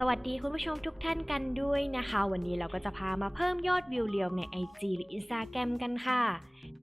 สวัสดีคุณผู้ชมทุกท่านกันด้วยนะคะ วันนี้เราก็จะพามาเพิ่มยอดวิวเรียวใน IG หรือ Instagram กันค่ะ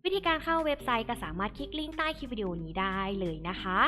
วิธีการเข้าเว็บไซต์ก็สามารถคลิกลิงก์ใต้คลิปวิดีโอนี้ได้เลยนะคะ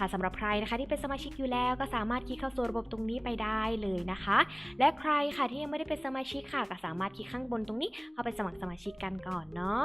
ค่ะสำหรับใครนะคะที่เป็นสมาชิกอยู่แล้วก็สามารถคลิกเข้าสู่ระบบตรงนี้ไปได้เลยนะคะ และใครค่ะที่ยังไม่ได้เป็นสมาชิกค่ะ ก็สามารถคลิกข้างบนตรงนี้เข้าไปสมัครสมาชิกกันก่อนเนาะ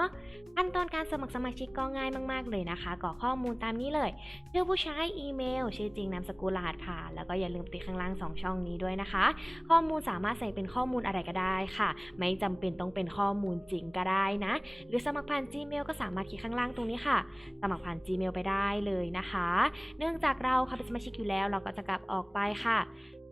ขั้นตอนการสมัครสมาชิกก็ง่ายมาก ๆ เลยนะคะกรอกข้อมูลตามนี้เลยชื่อผู้ใช้อีเมล ชื่อจริงนามสกุลรหัสผ่าน แล้วก็อย่าลืมติดข้างล่าง 2 ช่องนี้ด้วยนะคะ ข้อมูลสามารถใส่เป็นข้อมูลอะไรก็ได้ค่ะ ไม่จำเป็นต้องเป็นข้อมูลจริงก็ได้นะ หรือสมัครผ่าน Gmail ก็สามารถคลิกข้างล่างตรงนี้ค่ะ สมัครผ่าน Gmail ไปได้เลยนะคะเนื่องจากเราค่ะเป็นสมาชิกอยู่แล้ว เราก็จะกลับออกไปค่ะ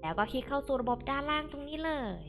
แล้วก็คลิกเข้าสู่ระบบด้านล่างตรงนี้เลย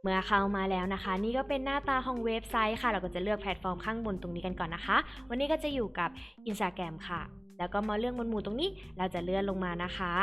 เมื่อเข้ามาแล้วนะคะ นี่ก็เป็นหน้าตาของเว็บไซต์ค่ะ เราก็จะเลือกแพลตฟอร์มข้างบนตรงนี้กันก่อนนะคะ วันนี้ก็จะอยู่กับ Instagram ค่ะ แล้วก็มาเลือกหมวดหมู่ตรงนี้ เราจะเลื่อนลงมานะคะ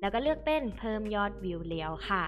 แล้วก็เลือกเป็นเพิ่มยอดวิวเลี้ยวค่ะ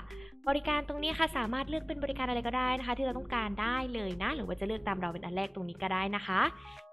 บริการตรงนี้ค่ะสามารถเลือกเป็นบริการอะไรก็ได้นะคะ ที่เราต้องการได้เลยนะ หรือว่าจะเลือกตามเราเป็นอันแรกตรงนี้ก็ได้นะคะ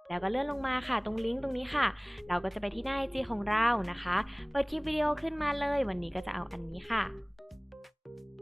แล้วก็เลื่อนลงมาค่ะ ตรงลิงก์ตรงนี้ค่ะ เราก็จะไปที่หน้าไอจีของเรานะคะ เปิดคลิปวิดีโอขึ้นมาเลย วันนี้ก็จะเอาอันนี้ค่ะ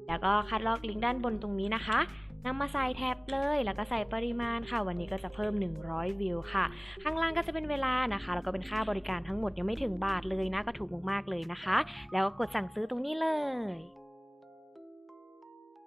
แล้วก็คัดลอกลิงก์ด้านบนตรงนี้นะคะนำมาใส่แท็บเลย แล้วก็ใส่ปริมาณค่ะ วันนี้ก็จะเพิ่ม 100 วิวค่ะ ข้างล่างก็จะเป็นเวลานะคะ แล้วก็เป็นค่าบริการทั้งหมดยังไม่ถึงบาทเลยนะ ก็ถูกมากๆเลยนะคะ แล้วก็กดสั่งซื้อตรงนี้เลย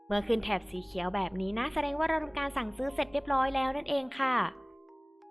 เมื่อขึ้นแถบสีเขียวแบบนี้นะ แสดงว่าเราทำการสั่งซื้อเสร็จเรียบร้อยแล้วนั่นเองค่ะ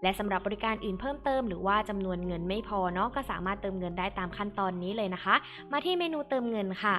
และสำหรับบริการอื่นเพิ่มเติมหรือว่าจำนวนเงินไม่พอเนาะก็สามารถเติมเงินได้ตามขั้นตอนนี้เลยนะคะ มาที่เมนูเติมเงินค่ะ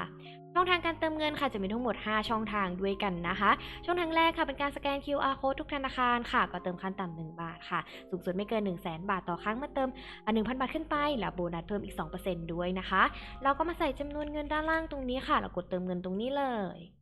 ช่องทางการเติมเงินค่ะจะมีทั้งหมด 5 ช่องทางด้วยกันนะคะ ช่องทางแรกค่ะเป็นการสแกน QR code ทุกธนาคารค่ะ ก็เติมขั้นต่ำ1บาทค่ะ สูงสุดไม่เกิน 1 0 0 0 0 0บาทต่อครั้งมาเติมอะ1,000 บาทขึ้นไป แล้วโบนัสเพิ่มอีก 2%ด้วยนะคะ เราก็มาใส่จำนวนเงินด้านล่างตรงนี้ค่ะ แล้วกดเติมเงินตรงนี้เลย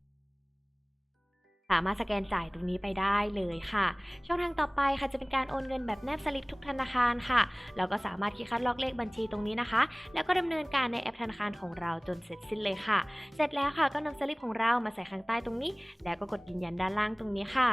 สามารถสแกนจ่ายตรงนี้ไปได้เลยค่ะ ช่องทางต่อไปค่ะจะเป็นการโอนเงินแบบแนบสลิปทุกธนาคารค่ะเราก็สามารถคลิกคัดลอกเลขบัญชีตรงนี้นะคะ แล้วก็ดำเนินการในแอปธนาคารของเราจนเสร็จสิ้นเลยค่ะ เสร็จแล้วค่ะก็นำสลิปของเรามาใส่ข้างใต้ตรงนี้ แล้วก็กดยืนยันด้านล่างตรงนี้ค่ะ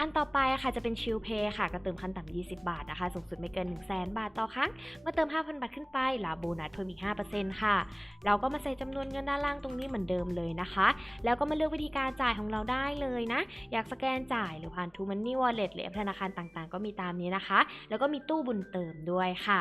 อันต่อไปค่ะจะเป็นชิลเพย์ค่ะก็เติมขั้นต่ำ 20 บาทนะคะ สูงสุดไม่เกิน 1 0 0 0 0แบาทต่อครั้ง เมื่อเติม 5,000 บาทขึ้นไปลาโบนัสเพิ่มอีก 5%ค่ะ เราก็มาใส่จำนวนเงินด้านล่างตรงนี้เหมือนเดิมเลยนะคะ แล้วก็มาเลือกวิธีการจ่ายของเราได้เลยนะ อยากสแกนจ่ายหรือผ่าน t ูมันนี่วอลเล็ตหรือธนาคารต่างๆ ก็มีตามนี้นะคะ แล้วก็มีตู้บุญเติมด้วยค่ะ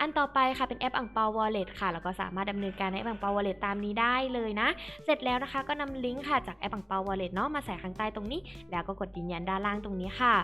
อันต่อไปค่ะเป็นแอปอังเปาวอลเล็ตค่ะแล้วก็สามารถดำเนินการในแอปอังเปาวอลเล็ตตามนี้ได้เลยนะ เสร็จแล้วนะคะก็นำลิงก์ค่ะจากแอปอังเปาวอลเล็ตเนาะมาใส่ข้างใต้ตรงนี้ แล้วก็กดยืนยันด้านล่างตรงนี้ค่ะ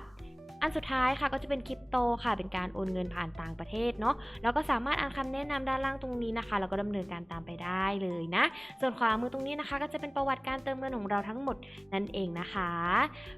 อันสุดท้ายค่ะก็จะเป็นคริปโตค่ะ เป็นการโอนเงินผ่านต่างประเทศเนาะแล้วก็สามารถอ่านคำแนะนำด้านล่างตรงนี้นะคะ แล้วก็ดำเนินการตามไปได้เลยนะ ส่วนขวามือตรงนี้นะคะ ก็จะเป็นประวัติการเติมเงินของเราทั้งหมดนั่นเองนะคะ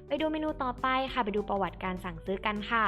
ไปดูเมนูต่อไปค่ะ ไปดูประวัติการสั่งซื้อกันค่ะ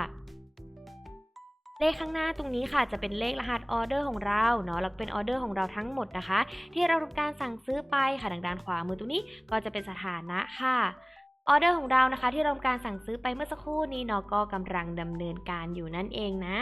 เลขข้างหน้าตรงนี้ค่ะจะเป็นเลขรหัสออเดอร์ของเราเนาะแล้วเป็นออเดอร์ของเราทั้งหมดนะคะ ที่เราทำการสั่งซื้อไปค่ะทางด้านขวามือตรงนี้ก็จะเป็นสถานะค่ะออเดอร์ของเรานะคะ ที่เราทำการสั่งซื้อไปเมื่อสักครู่นี้เนาะก็กำลังดำเนินการอยู่นั่นเองนะ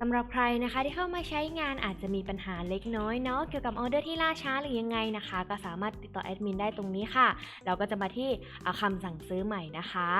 สำหรับใครนะคะที่เข้ามาใช้งานอาจจะมีปัญหาเล็กน้อยเนาะเกี่ยวกับออเดอร์ที่ล่าช้าหรือยังไงนะคะ ก็สามารถติดต่อแอดมินได้ตรงนี้ค่ะ เราก็จะมาที่อ่าคำสั่งซื้อใหม่นะคะ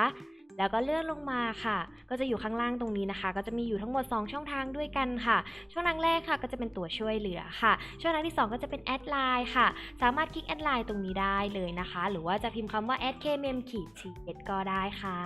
แล้วก็เลื่อนลงมาค่ะ ก็จะอยู่ข้างล่างตรงนี้นะคะ ก็จะมีอยู่ทั้งหมด 2 ช่องทางด้วยกันค่ะ ช่องทางแรกค่ะ ก็จะเป็นตัวช่วยเหลือค่ะ ช่องทางที่ 2 ก็จะเป็นแอดไลน์ค่ะ สามารถคลิกแอดไลน์ตรงนี้ได้เลยนะคะ หรือว่าจะพิมพ์คำว่า a d k m m ขีด t ก็ได้ค่ะ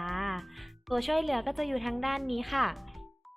ตัวช่วยเหลือก็จะอยู่ทางด้านนี้ค่ะ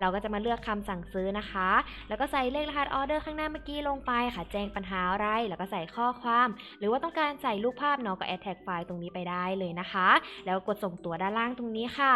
เราก็จะมาเลือกคำสั่งซื้อนะคะ แล้วก็ใส่เลขรหัสออเดอร์ข้างหน้าเมื่อกี้ลงไปค่ะ แจ้งปัญหาอะไร แล้วก็ใส่ข้อความ หรือว่าต้องการใส่รูปภาพเนาะก็แอดแท็กไฟล์ตรงนี้ไปได้เลยนะคะ แล้วกดส่งตัวด้านล่างตรงนี้ค่ะ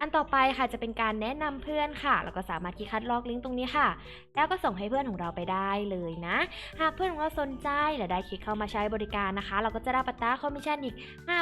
อันต่อไปค่ะจะเป็นการแนะนำเพื่อนค่ะ แล้วก็สามารถคลิกคัดลอกลิงก์ตรงนี้ค่ะ แล้วก็ส่งให้เพื่อนของเราไปได้เลยนะ หากเพื่อนของเราสนใจและได้คลิกเข้ามาใช้บริการนะคะ เราก็จะได้ปัตตราคอมมิชชั่นอีก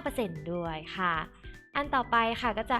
5%ด้วยค่ะ อันต่อไปค่ะก็จะ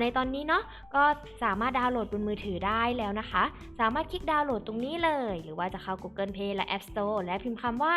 ในตอนนี้เนาะก็สามารถดาวน์โหลดบนมือถือได้แล้วนะคะ สามารถคลิกดาวน์โหลดตรงนี้เลย หรือว่าจะเข้า Google Play และ App Store และพิมพ์คำว่า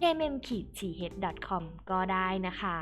kmm-th.com ก็ได้นะคะ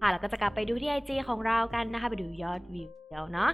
ค่ะแล้วก็จะกลับไปดูที่ IG ของเรากันนะคะ ไปดูยอดวิวเดียวเนาะ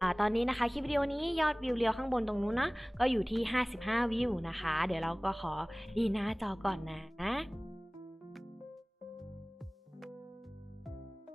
อตอนนี้นะคะคลิปวิดีโอนี้ยอดวิวเรียวข้างบนตรงนู้นนะก็อยู่ที่ 55 วิวนะคะ เดี๋ยวเราก็ขอดีหน้าจอก่อนนะ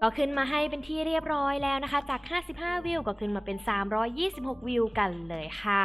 ก็ขึ้นมาให้เป็นที่เรียบร้อยแล้วนะคะ จาก 55 วิว ก็ขึ้นมาเป็น 326 วิวกันเลยค่ะ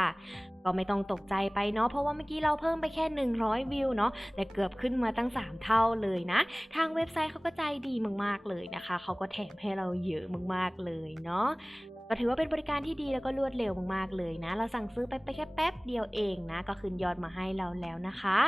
ก็ไม่ต้องตกใจไปเนาะ เพราะว่าเมื่อกี้เราเพิ่มไปแค่ 100 วิวเนาะ แต่เกือบขึ้นมาตั้ง 3 เท่าเลยนะ ทางเว็บไซต์เขาก็ใจดีมากๆเลยนะคะ เขาก็แถมให้เราเยอะมากๆเลยเนาะ ก็ถือว่าเป็นบริการที่ดีแล้วก็รวดเร็วมากๆเลยนะ เราสั่งซื้อไปไปแค่แป๊บเดียวเองนะ ก็คืนยอดมาให้เราแล้วนะคะ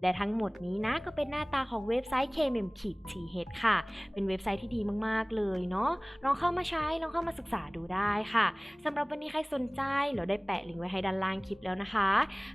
และทั้งหมดนี้นะก็เป็นหน้าตาของเว็บไซต์ KMM TH ค่ะ เป็นเว็บไซต์ที่ดีมากๆเลยเนาะ ลองเข้ามาใช้ ลองเข้ามาศึกษาดูได้ค่ะสำหรับวันนี้ใครสนใจ เราได้แปะลิงก์ไว้ให้ด้านล่างคลิปแล้วนะคะ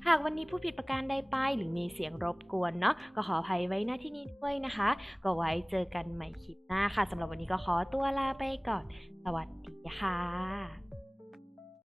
หากวันนี้ผู้ผิดประการใดไป หรือมีเสียงรบกวนเนาะ ก็ขออภัยไว้หน้าที่นี้ด้วยนะคะ ก็ไว้เจอกันใหม่คลิปหน้าค่ะสำหรับวันนี้ก็ขอตัวลาไปก่อน สวัสดีค่ะ